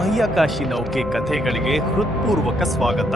ಬಾಹ್ಯಾಕಾಶಿ ನೌಕೆ ಕಥೆಗಳಿಗೆ ಹೃತ್ಪೂರ್ವಕ ಸ್ವಾಗತ.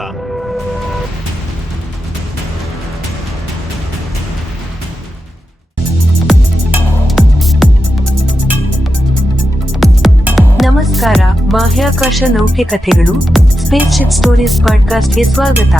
ನಮಸ್ಕಾರ, ಬಾಹ್ಯಾಕಾಶ ನೌಕೆ ಕಥೆಗಳು ಸ್ಪೇಸ್ ಶಿಪ್ ಸ್ಟೋರೀಸ್ ಪಾಡ್ಕಾಸ್ಟ್ಗೆ ಸ್ವಾಗತ.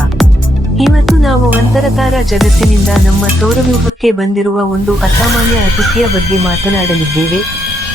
ಇವತ್ತು ನಾವು ಅಂತರತಾರ ಜಗತ್ತಿನಿಂದ ನಮ್ಮ ಸೌರವ್ಯೂಹಕ್ಕೆ ಬಂದಿರುವ ಒಂದು ಅಸಾಮಾನ್ಯ ಅತಿಥಿಯ ಬಗ್ಗೆ ಮಾತನಾಡಲಿದ್ದೇವೆ.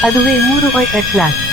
ಅದುವೇ ಮೂರು ವೈ ಅಟ್ಲಾಸ್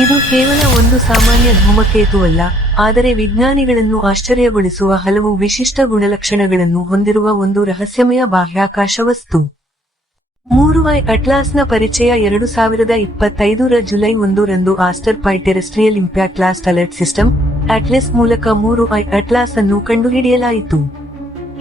ಇದು ಕೇವಲ ಒಂದು ಸಾಮಾನ್ಯ ಧೂಮಕೇತುವಲ್ಲ ಆದರೆ ವಿಜ್ಞಾನಿಗಳನ್ನು ಆಶ್ಚರ್ಯಗೊಳಿಸುವ ಹಲವು ವಿಶಿಷ್ಟ ಗುಣಲಕ್ಷಣಗಳನ್ನು ಹೊಂದಿರುವ ಒಂದು ರಹಸ್ಯಮಯ ಬಾಹ್ಯಾಕಾಶ ವಸ್ತು. ಮೂರು ವೈ ಅಟ್ಲಾಸ್ನ ಪರಿಚಯ ಎರಡು ಸಾವಿರದ ಇಪ್ಪತ್ತೈದರ ಜುಲೈ ಒಂದರಂದು asteroid terrestrial impact alert system, ATLAS ಮೂಲಕ ಮೂರು ಐ ಅಟ್ಲಾಸ್ ಅನ್ನು ಕಂಡುಹಿಡಿಯಲಾಯಿತು.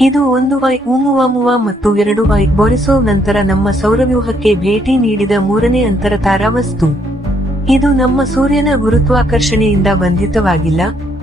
ಇದು ಒಂದು ವೈ ಉಮುವಾಮುವ ಮತ್ತು ಎರಡು ವೈ ಬೊರಿಸೋ ನಂತರ ನಮ್ಮ ಸೌರವ್ಯೂಹಕ್ಕೆ ಭೇಟಿ ನೀಡಿದ ಮೂರನೇ ಅಂತರತಾರಾ ವಸ್ತು. ಇದು ನಮ್ಮ ಸೂರ್ಯನ ಗುರುತ್ವಾಕರ್ಷಣೆಯಿಂದ ಬಂಧಿತವಾಗಿಲ್ಲ.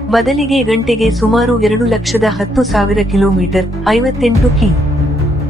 ಬದಲಿಗೆ ಗಂಟೆಗೆ ಸುಮಾರು ಎರಡು ಲಕ್ಷದ ಹತ್ತು ಸಾವಿರ ಕಿಲೋಮೀಟರ್, ಐವತ್ತೆಂಟು ಕಿ.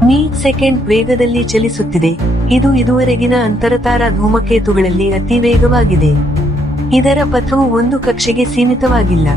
ಮೀ ಸೆಕೆಂಡ್ ವೇಗದಲ್ಲಿ ಚಲಿಸುತ್ತಿದೆ. ಇದು ಇದುವರೆಗಿನ ಅಂತರತಾರ ಧೂಮಕೇತುಗಳಲ್ಲಿ ಅತಿ ವೇಗವಾಗಿದೆ. ಇದರ ಪಥವು ಒಂದು ಕಕ್ಷೆಗೆ ಸೀಮಿತವಾಗಿಲ್ಲ.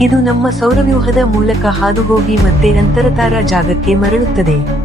ಇದು ನಮ್ಮ ಸೌರವ್ಯೂಹದ ಮೂಲಕ ಹಾದುಹೋಗಿ ಮತ್ತೆ ಅಂತರತಾರ ಜಾಗಕ್ಕೆ ಮರಳುತ್ತದೆ.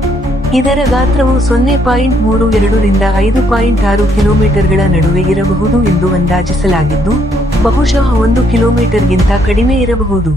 ಇದರ ಗಾತ್ರವು ಸೊನ್ನೆ ಪಾಯಿಂಟ್ ಮೂರು ಎರಡರಿಂದ ಐದು ಪಾಯಿಂಟ್ ಆರು ಕಿಲೋಮೀಟರ್ಗಳ ನಡುವೆ ಇರಬಹುದು ಎಂದು ಅಂದಾಜಿಸಲಾಗಿದ್ದು, ಬಹುಶಃ ಒಂದು ಕಿಲೋಮೀಟರ್ಗಿಂತ ಕಡಿಮೆ ಇರಬಹುದು.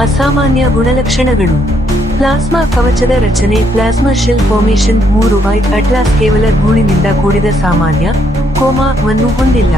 ಅಸಾಮಾನ್ಯ ಗುಣಲಕ್ಷಣಗಳು. ಪ್ಲಾಸ್ಮಾ ಕವಚದ ರಚನೆ ಪ್ಲಾಸ್ಮಾ ಶೆಲ್ ಫಾರ್ಮೇಶನ್ ಮೂರು ವೈ ಅಟ್ಲಾಸ್ ಕೇವಲ ಧೂಳಿನಿಂದ ಕೂಡಿದ ಸಾಮಾನ್ಯ ಕೋಮಾವನ್ನು ಹೊಂದಿಲ್ಲ.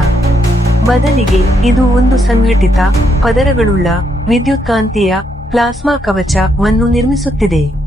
ಬದಲಿಗೆ ಇದು ಒಂದು ಸಂಘಟಿತ ಪದರಗಳುಳ್ಳ ವಿದ್ಯುತ್ಕಾಂತೀಯ ಪ್ಲಾಸ್ಮಾ ಕವಚವನ್ನು ನಿರ್ಮಿಸುತ್ತಿದೆ.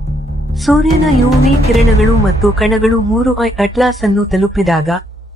ಸೂರ್ಯನ ಯುವಿ ಕಿರಣಗಳು ಮತ್ತು ಕಣಗಳು ಮೂರು ಐ ಅಟ್ಲಾಸ್ ಅನ್ನು ತಲುಪಿದಾಗ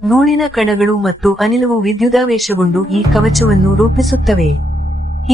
ಧೂಳಿನ ಕಣಗಳು ಮತ್ತು ಅನಿಲವು ವಿದ್ಯುದಾವೇಶಗೊಂಡು ಈ ಕವಚವನ್ನು ರೂಪಿಸುತ್ತವೆ.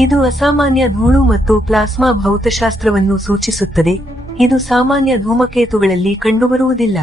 ಇದು ಅಸಾಮಾನ್ಯ ಧೂಳು ಮತ್ತು ಪ್ಲಾಸ್ಮಾ ಭೌತಶಾಸ್ತ್ರವನ್ನು ಸೂಚಿಸುತ್ತದೆ. ಇದು ಸಾಮಾನ್ಯ ಧೂಮಕೇತುಗಳಲ್ಲಿ ಕಂಡುಬರುವುದಿಲ್ಲ.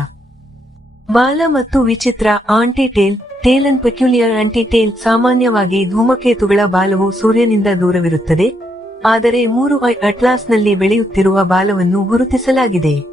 ಬಾಲ ಮತ್ತು ವಿಚಿತ್ರ antitail, tail and peculiar antitail ಸಾಮಾನ್ಯವಾಗಿ ಧೂಮಕೇತುಗಳ ಬಾಲವು ಸೂರ್ಯನಿಂದ ದೂರವಿರುತ್ತದೆ. ಆದರೆ ಮೂರು ಐ ಅಟ್ಲಾಸ್ನಲ್ಲಿ ಬೆಳೆಯುತ್ತಿರುವ ಬಾಲವನ್ನು ಗುರುತಿಸಲಾಗಿದೆ.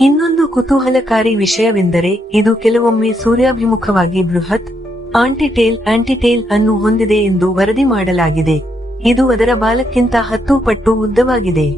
ಇನ್ನೊಂದು ಕುತೂಹಲಕಾರಿ ವಿಷಯವೆಂದರೆ, ಇದು ಕೆಲವೊಮ್ಮೆ ಸೂರ್ಯಾಭಿಮುಖವಾಗಿ ಬೃಹತ್ ಆಂಟಿಟೇಲ್ ಆಂಟಿಟೇಲ್ ಅನ್ನು ಹೊಂದಿದೆ ಎಂದು ವರದಿ ಮಾಡಲಾಗಿದೆ. ಇದು ಅದರ ಬಾಲಕ್ಕಿಂತ ಹತ್ತು ಪಟ್ಟು ಉದ್ದವಾಗಿದೆ.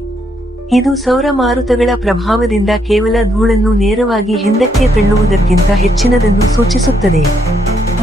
ಇದು ಸೌರ ಮಾರುತಗಳ ಪ್ರಭಾವದಿಂದ ಕೇವಲ ಧೂಳನ್ನು ನೇರವಾಗಿ ಹಿಂದಕ್ಕೆ ತಳ್ಳುವುದಕ್ಕಿಂತ ಹೆಚ್ಚಿನದನ್ನು ಸೂಚಿಸುತ್ತದೆ.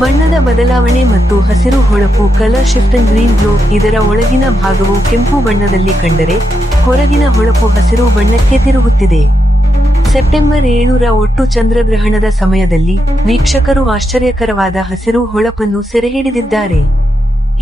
ಬಣ್ಣದ ಬದಲಾವಣೆ ಮತ್ತು ಹಸಿರು ಹೊಳಪು colour shift and green glow ಇದರ ಒಳಗಿನ ಭಾಗವು ಕೆಂಪು ಬಣ್ಣದಲ್ಲಿ ಕಂಡರೆ ಹೊರಗಿನ ಹೊಳಪು ಹಸಿರು ಬಣ್ಣಕ್ಕೆ ತಿರುಗುತ್ತಿದೆ. ಸೆಪ್ಟೆಂಬರ್ ಏಳರ ಒಟ್ಟು ಚಂದ್ರಗ್ರಹಣದ ಸಮಯದಲ್ಲಿ ವೀಕ್ಷಕರು ಆಶ್ಚರ್ಯಕರವಾದ ಹಸಿರು ಹೊಳಪನ್ನು ಸೆರೆಹಿಡಿದಿದ್ದಾರೆ.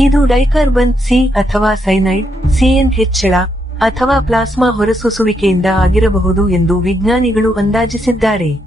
ಇದು ಡೈಕಾರ್ಬನ್ ಸಿ ಅಥವಾ ಸೈನೈಡ್ ಸಿಎನ್ ಹೆಚ್ಚಳ ಅಥವಾ ಪ್ಲಾಸ್ಮಾ ಹೊರಸೂಸುವಿಕೆಯಿಂದ ಆಗಿರಬಹುದು ಎಂದು ವಿಜ್ಞಾನಿಗಳು ಅಂದಾಜಿಸಿದ್ದಾರೆ.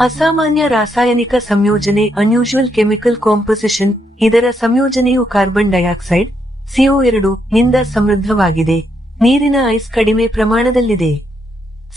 ಅಸಾಮಾನ್ಯ ರಾಸಾಯನಿಕ ಸಂಯೋಜನೆ ಅನ್ಯೂಶುವಲ್ ಕೆಮಿಕಲ್ ಕಾಂಪೋಸಿಷನ್ ಇದರ ಸಂಯೋಜನೆಯು ಕಾರ್ಬನ್ ಡೈಆಕ್ಸೈಡ್ ಸಿಒ ಎರಡು ನಿಂದ ಸಮೃದ್ಧವಾಗಿದೆ. ನೀರಿನ ಐಸ್ ಕಡಿಮೆ ಪ್ರಮಾಣದಲ್ಲಿದೆ.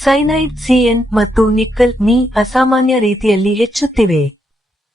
ಸೈನೈಡ್ ಸಿಎನ್ ಮತ್ತು ನಿಕ್ಕಲ್ ನೀ ಅಸಾಮಾನ್ಯ ರೀತಿಯಲ್ಲಿ ಹೆಚ್ಚುತ್ತಿವೆ.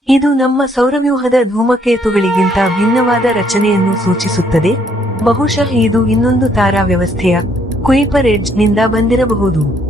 ಇದು ನಮ್ಮ ಸೌರವ್ಯೂಹದ ಧೂಮಕೇತುಗಳಿಗಿಂತ ಭಿನ್ನವಾದ ರಚನೆಯನ್ನು ಸೂಚಿಸುತ್ತದೆ. ಬಹುಶಃ ಇದು ಇನ್ನೊಂದು ತಾರಾ ವ್ಯವಸ್ಥೆಯ ಕುಯಿಪರ್ ಎಡ್ಜ್ನಿಂದ ಬಂದಿರಬಹುದು.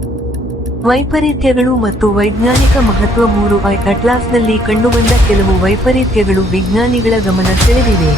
ವೈಪರೀತ್ಯಗಳು ಮತ್ತು ವೈಜ್ಞಾನಿಕ ಮಹತ್ವ ಮೂರು ಐ ಅಟ್ಲಾಸ್ನಲ್ಲಿ ಕಂಡುಬಂದ ಕೆಲವು ವೈಪರೀತ್ಯಗಳು ವಿಜ್ಞಾನಿಗಳ ಗಮನ ಸೆಳೆದಿವೆ.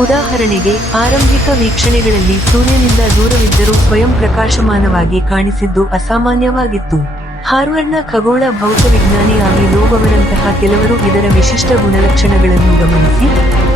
ಉದಾಹರಣೆಗೆ, ಆರಂಭಿಕ ವೀಕ್ಷಣೆಗಳಲ್ಲಿ ಸೂರ್ಯನಿಂದ ದೂರವಿದ್ದರೂ ಸ್ವಯಂ ಪ್ರಕಾಶಮಾನವಾಗಿ ಕಾಣಿಸಿದ್ದು ಅಸಾಮಾನ್ಯವಾಗಿತ್ತು. ಹಾರ್ವರ್ಡ್ನ ಖಗೋಳ ಭೌತವಿಜ್ಞಾನಿ ಆಗಿ ಲೋಬವರಂತಹ ಕೆಲವರು ಇದರ ವಿಶಿಷ್ಟ ಗುಣಲಕ್ಷಣಗಳನ್ನು ಗಮನಿಸಿ,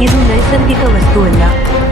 ಇದು ನೈಸರ್ಗಿಕ ವಸ್ತುವಲ್ಲ,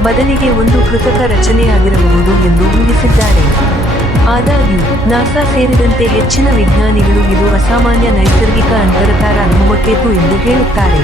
ಬದಲಿಗೆ ಒಂದು ಕೃತಕ ರಚನೆಯಾಗಿರಬಹುದು ಎಂದು ಊಹಿಸಿದ್ದಾರೆ. ಆದಾಗ್ಯೂ, ನಾಸಾ ಸೇರಿದಂತೆ ಹೆಚ್ಚಿನ ವಿಜ್ಞಾನಿಗಳು ಇದು ಅಸಾಮಾನ್ಯ ನೈಸರ್ಗಿಕ ಅಂತರತಾರ ಧೂಮಕೇತು ಎಂದು ಹೇಳುತ್ತಾರೆ.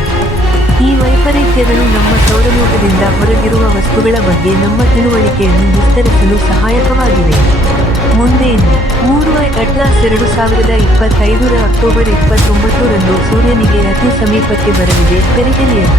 ಈ ವೈಪರೀತ್ಯಗಳು ನಮ್ಮ ಸೌರಲೋಕದಿಂದ ಹೊರಗಿರುವ ವಸ್ತುಗಳ ಬಗ್ಗೆ ನಮ್ಮ ತಿಳುವಳಿಕೆಯನ್ನು ವಿಸ್ತರಿಸಲು ಸಹಾಯಕವಾಗಿವೆ. ಮುಂದೆ ಮೂರು ಅಟ್ಲಾಸ್ ಎರಡು ಸಾವಿರದ ಇಪ್ಪತ್ತೈದರ ಅಕ್ಟೋಬರ್ ಇಪ್ಪತ್ತೊಂಬತ್ತರಂದು ಸೂರ್ಯನಿಗೆ ಅತಿ ಸಮೀಪಕ್ಕೆ ಬರಲಿದೆ ಪೆರಿಹೆಲಿಯನ್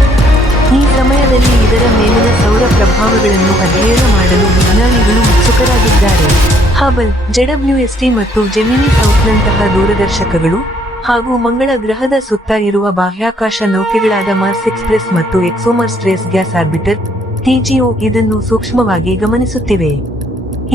ಈ ಸಮಯದಲ್ಲಿ ಇದರ ಮೇಲಿನ ಸೌರ ಪ್ರಭಾವಗಳನ್ನು ಅಧ್ಯಯನ ಮಾಡಲು ವಿಜ್ಞಾನಿಗಳು ಉತ್ಸುಕರಾಗಿದ್ದಾರೆ. ಹಬಲ್ ಜೆಡಬ್ಲ್ಯೂಎಸ್ಟಿ ಮತ್ತು ಜೆಮಿನಿ ಸೌತ್ನಂತಹ ದೂರದರ್ಶಕಗಳು ಹಾಗೂ ಮಂಗಳ ಗ್ರಹದ ಸುತ್ತ ಇರುವ ಬಾಹ್ಯಾಕಾಶ ನೌಕೆಗಳಾದ ಮಾರ್ಸ್ ಎಕ್ಸ್ಪ್ರೆಸ್ ಮತ್ತು ExoMars Trace Gas Orbiter TGO ಇದನ್ನು ಸೂಕ್ಷ್ಮವಾಗಿ ಗಮನಿಸುತ್ತಿವೆ.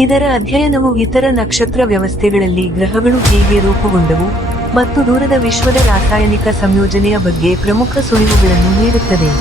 ಇದರ ಅಧ್ಯಯನವು ಇತರ ನಕ್ಷತ್ರ ವ್ಯವಸ್ಥೆಗಳಲ್ಲಿ ಗ್ರಹಗಳು ಹೇಗೆ ರೂಪುಗೊಂಡವು ಮತ್ತು ದೂರದ ವಿಶ್ವದ ರಾಸಾಯನಿಕ ಸಂಯೋಜನೆಯ ಬಗ್ಗೆ ಪ್ರಮುಖ ಸುಳಿವುಗಳನ್ನು ನೀಡುತ್ತದೆ.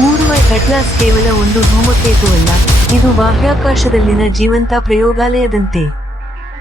ಮೂರುವ ಅಟ್ಲಾಸ್ ಕೇವಲ ಒಂದು ಧೂಮಕೇತು ಅಲ್ಲ ಇದು ಬಾಹ್ಯಾಕಾಶದಲ್ಲಿನ ಜೀವಂತ ಪ್ರಯೋಗಾಲಯದಂತೆ.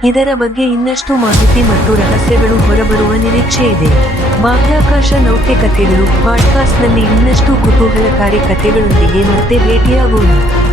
ಇದರ ಬಗ್ಗೆ ಇನ್ನಷ್ಟು ಮಾಹಿತಿ ಮತ್ತು ರಹಸ್ಯಗಳು ಹೊರಬರುವ ನಿರೀಕ್ಷೆ ಇದೆ. ಬಾಹ್ಯಾಕಾಶ ನೌಕೆ ಕಥೆಗಳು ಪಾಡ್ಕಾಸ್ಟ್ನಲ್ಲಿ ಇನ್ನಷ್ಟು ಕುತೂಹಲಕಾರಿ ಕಥೆಗಳೊಂದಿಗೆ ಮತ್ತೆ ಭೇಟಿಯಾಗೋಣ.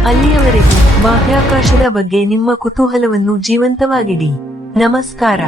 ಅಲ್ಲಿಯವರೆಗೂ ಬಾಹ್ಯಾಕಾಶದ ಬಗ್ಗೆ ನಿಮ್ಮ ಕುತೂಹಲವನ್ನು ಜೀವಂತವಾಗಿಡಿ. ನಮಸ್ಕಾರ.